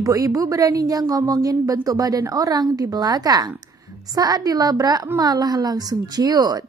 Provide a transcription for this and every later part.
Ibu-ibu beraninya ngomongin bentuk badan orang di belakang. Saat dilabrak malah langsung ciut.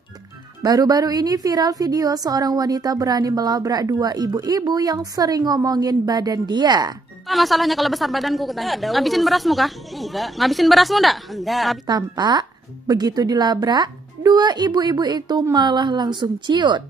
Baru-baru ini viral video seorang wanita berani melabrak dua ibu-ibu yang sering ngomongin badan dia. Apa masalahnya kalau besar badanku katanya? Ngabisin berasmu kah? Enggak. Ngabisin berasmu enggak? Enggak. Tampak begitu dilabrak, dua ibu-ibu itu malah langsung ciut.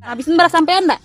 Ngabisin beras sampean enggak?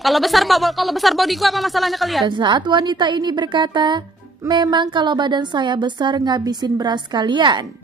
Kalau besar kalau besar bodiku apa masalahnya kalian? Dan saat wanita ini berkata, memang kalau badan saya besar ngabisin beras kalian.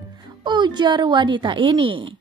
Ujar wanita ini.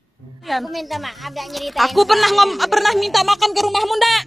Aku minta maaf gak nyeritain. Aku pernah ngom pernah minta makan ke rumahmu? Enggak.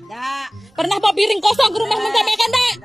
Pernah bawa piring kosong ke rumahmu minta makan? Enggak.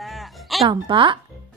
Tampak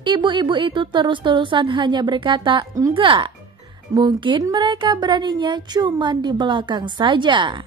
ibu-ibu itu terus-terusan hanya berkata enggak. Mungkin mereka beraninya cuman di belakang saja.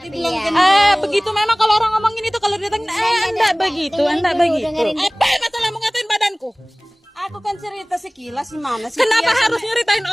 Ya. Eh, begitu memang kalau orang ngomongin itu kalau datang eh, enggak begitu, enggak begitu. Apa masalah mau ngatain badanku? Ako kan cerita si Kila, si Mana, si Kenapa harus nyeritain